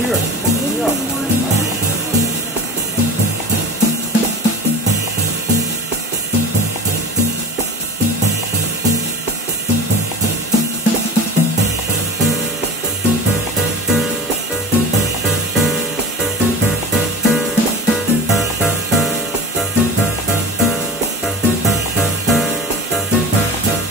第二，第二。